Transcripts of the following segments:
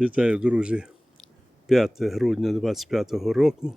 Вітаю, друзі. 5 грудня 25 року.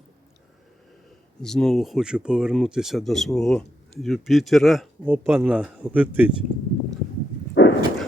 Знову хочу повернутися до свого Юпітера. Опана, летить.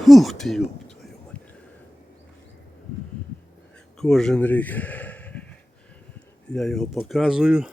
Ух ти, йоп твою мать. Кожен рік я його показую.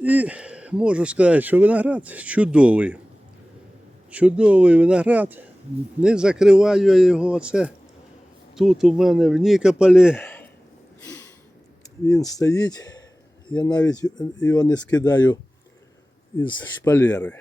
І можу сказати, що виноград чудовий. Чудовий виноград. Не закриваю я його. Оце тут у мене в Нікополі. Він стоїть. Я навіть його не скидаю із шпалери.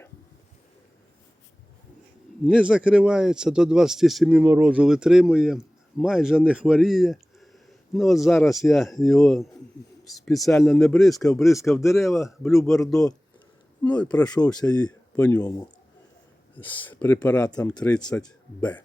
Не закривається до 27 морозу витримує, майже не хворіє. Ну от зараз я його спеціально не бризкав, бризкав дерева блю бордо. Ну і пройшовся і по ньому з препаратом 30Б.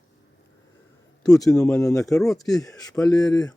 Тут він у мене на короткій шпалері,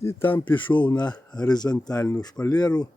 і там пішов на горизонтальну шпалеру,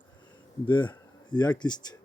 де якість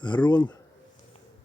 грон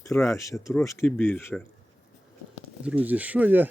краще, трошки більше. Друзі, що я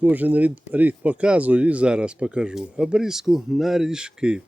кожен рік- показую і зараз покажу. Обрізку на ріжки.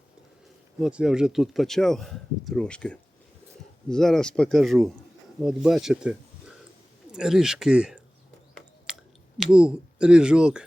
От я вже тут почав трошки. Зараз покажу. От бачите, ріжки. Був ріжок.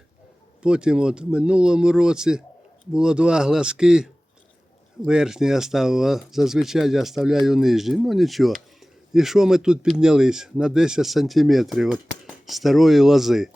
Потім от в минулому році було два глазки. Верхній я ставив, зазвичай я оставляю нижній. Ну нічого. І що ми тут піднялись? На 10 сантиметрів от старої лози,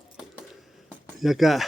яка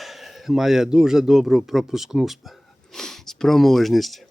має дуже добру пропускну спроможність.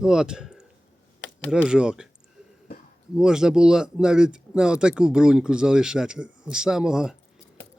От, рожок. Можна було навіть на отаку бруньку залишати. Самого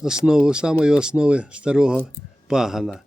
основи, самої основи старого пагана.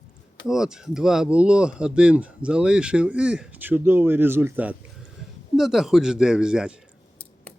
От два було, один залишив і чудовий результат. Ну та хоч де взяти.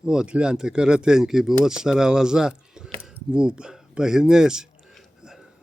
От, гляньте, коротенький був, от стара лоза, був пагінець,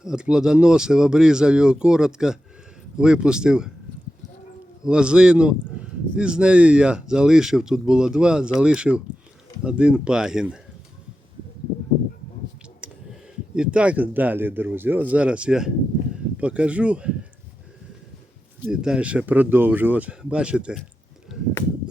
отплодоносив, обрізав його коротко, випустив лозину. І з неї я залишив, тут було два, залишив один пагін. І так далі, друзі. От зараз я покажу і далі продовжу. От бачите,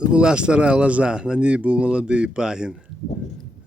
була стара лоза, на ній був молодий пагін.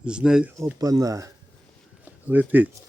З неї опана летить.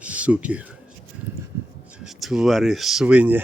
Суки. Твари свині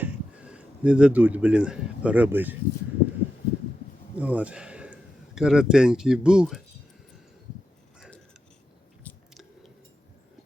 не дадуть, блін, поробити. От. Коротенький був.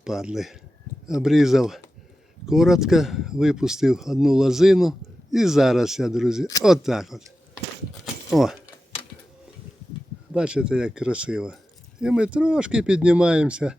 Падли. Обрізав коротко, випустив одну лозину. І зараз я, друзі, отак от. О! Бачите, як красиво. І ми трошки піднімаємося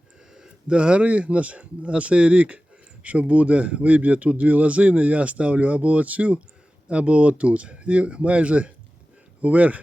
до гори на, на цей рік, що буде, виб'є тут дві лозини, я ставлю або оцю, або отут. І майже вверх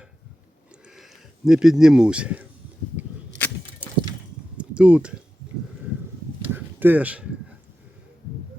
не піднімусь. Тут теж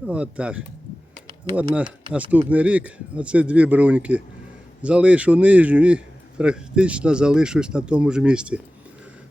отак. От на наступний рік оце дві бруньки. Залишу нижню і практично залишусь на тому ж місці.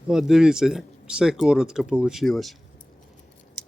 От дивіться, як все коротко вийшло.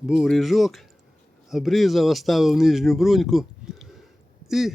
Був ріжок, обрізав, оставив нижню бруньку і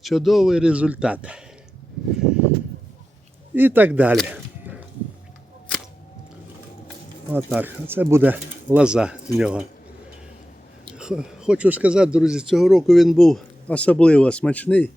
чудовий результат. І так далі. Отак. Оце буде лоза з нього. Хочу сказати, друзі, цього року він був особливо смачний.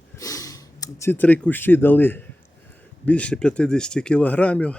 Ці три кущі дали більше 50 кілограмів.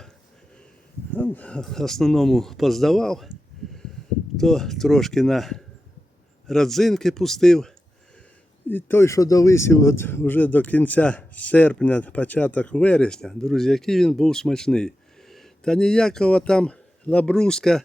Ну, В основному поздавав, то трошки на родзинки пустив. І той, що довисів от вже до кінця серпня, початок вересня, друзі, який він був смачний. Та ніякого там лабруска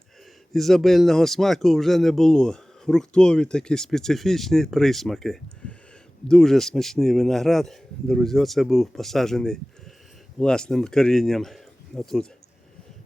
ізабельного смаку вже не було. Фруктові такі специфічні присмаки. Дуже смачний виноград. Друзі, оце був посаджений власним корінням. Отут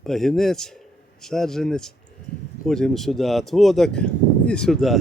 пагінець, саджанець, потім сюди отводок і сюди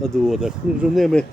отводок. Між ними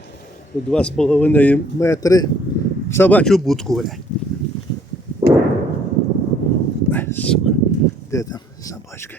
2,5 метри. Собачу будку. Сука, де там собачка?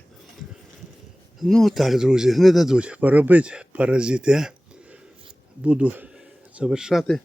Ну так, друзі, не дадуть поробити паразити. а. Буду завершати.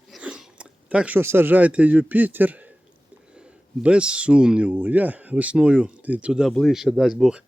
Так що саджайте Юпітер без сумніву. Я весною туди ближче, дасть Бог,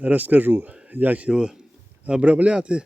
розкажу, як його обробляти,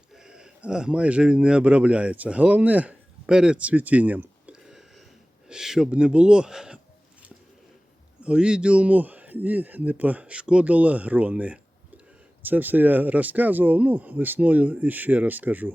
а майже він не обробляється. Головне перед цвітінням, щоб не було оїдіуму і не пошкодило грони. Це все я розказував, ну, весною іще розкажу.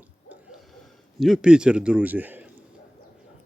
Юпітер, друзі.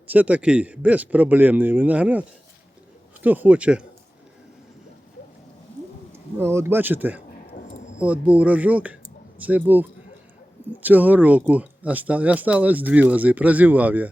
Це такий безпроблемний виноград. Хто хоче. А от бачите, от був рожок, це був цього року. І Осталось дві лози, прозівав я.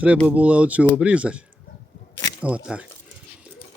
Треба було оцю обрізати. Отак.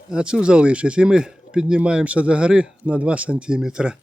А цю залишить. І ми піднімаємося до гори на 2 сантиметри.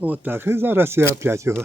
Отак. І зараз я опять його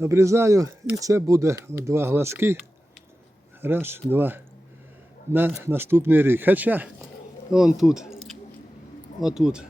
обрізаю. І це буде два глазки. Раз, два. На наступний рік. Хоча вон тут, отут.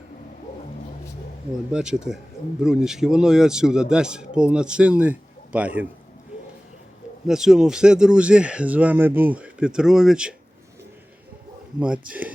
От бачите, брунічки, воно і отсюди дасть повноцінний пагін. На цьому все, друзі. З вами був Петрович. Мать.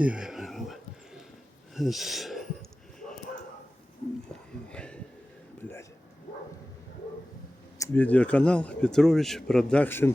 Відеоканал Петрович Продакшн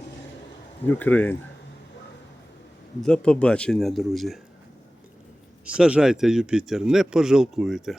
Ukraine. До побачення, друзі. Сажайте Юпітер, не пожалкуєте.